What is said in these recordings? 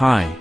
Hi.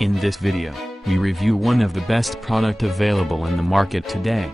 In this video, we review one of the best product available in the market today.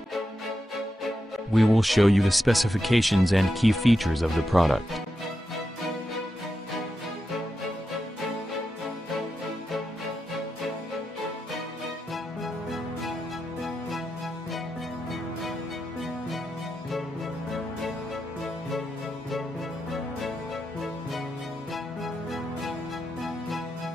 We will show you the specifications and key features of the product.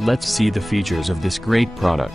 Let's see the features of this great product.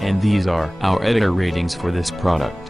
And these are our editor ratings for this product.